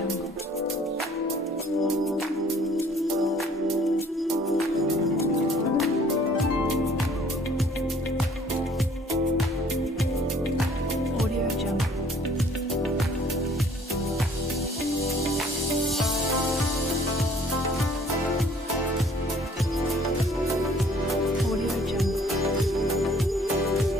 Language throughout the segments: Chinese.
Jungle.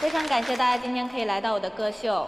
非常感谢大家今天可以来到我的歌秀，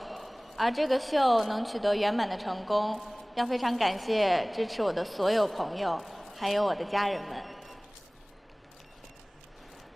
而这个秀能取得圆满的成功，要非常感谢支持我的所有朋友，还有我的家人们。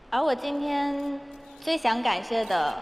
而我今天最想感谢的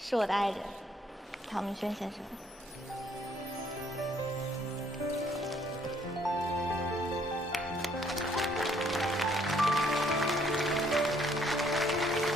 是我的爱人唐明轩先生。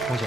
红姐，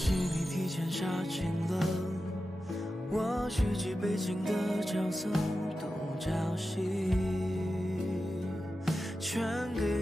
是你提前杀青了，我虚极背景的角色，东角西，全给。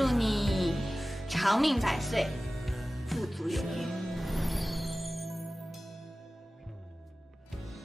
抱抱。长命百岁，富足有余。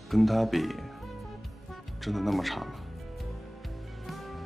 跟他比，真的那么差吗？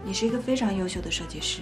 你是一个非常优秀的设计师，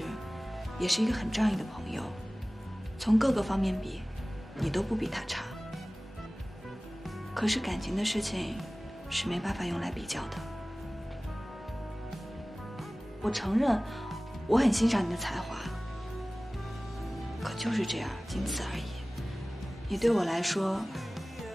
也是一个很仗义的朋友。从各个方面比，你都不比他差。可是感情的事情，是没办法用来比较的。我承认，我很欣赏你的才华。就是这样，仅此而已。你对我来说，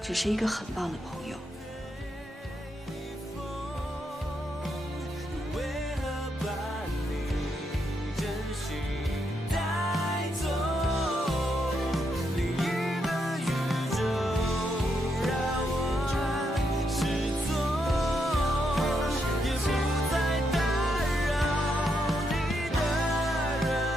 只是一个很棒的朋友。